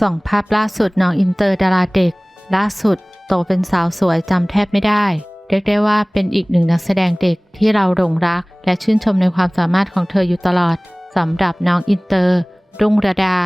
ส่องภาพล่าสุดน้องอินเตอร์ดาราเด็ก ล่าสุดโตเป็นสาวสวยจำแทบไม่ได้ เรียกได้ว่าเป็นอีกหนึ่งนักแสดงเด็กที่เราหลงรัก และชื่นชมในความสามารถของเธออยู่ตลอดสำหรับน้องอินเตอร์ รุ่งระดา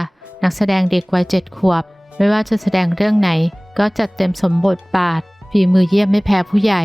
นักแสดงเด็กวัยเจ็ดขวบ ไม่ว่าจะแสดงเรื่องไหน ก็จัดเต็มสมบทบาทฝีมือเยี่ยมไม่แพ้ผู้ใหญ่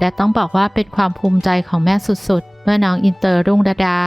และต้องบอกว่าเป็นความภูมิใจของแม่สุดๆ เมื่อน้องอินเตอร์รุ่งระดา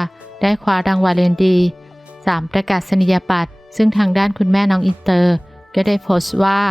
ได้คว้ารางวัลเรนดี 3 ประกาศนียบัตร ซึ่งทางด้านคุณแม่น้องอินเตอร์ ก็ได้โพสต์ว่า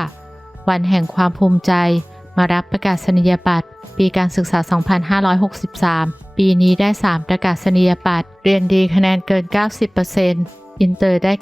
วันแห่งความภูมิใจ มารับประกาศนียบัตร ปีการศึกษา 2563 ปีนี้ได้ 3 ประกาศนียบัตร เรียนดีคะแนนเกิน 90%อินเตอร์ได้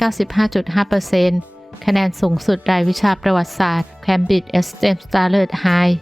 95.5%คะแนนสูงสุดรายวิชาประวัติศาสตร์ Cambridge STEM Starlet High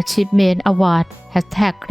Achievement Award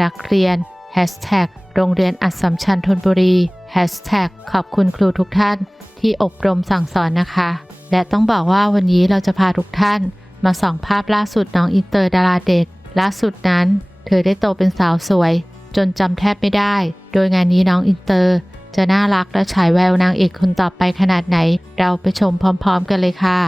รักเรียน Hashtag โรงเรียนอัสสัมชัญธนบุรี Hashtag ขอบคุณครูทุกท่านที่อบรมสั่งสอนนะคะ และต้องบอกว่าวันนี้เราจะพาทุกท่าน มาส่องภาพล่าสุดน้องอินเตอร์ดาราเด็กล่าสุดนั้น เธอได้โตเป็นสาวสวย จนจำแทบไม่ได้ โดยงานนี้น้องอินเตอร์ จะน่ารักและฉายแววนางเอกคนต่อไปขนาดไหน เราไปชมพร้อม ๆ กันเลยค่ะ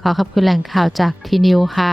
ขอขอบคุณแหล่งข่าวจากทีนิวค่ะ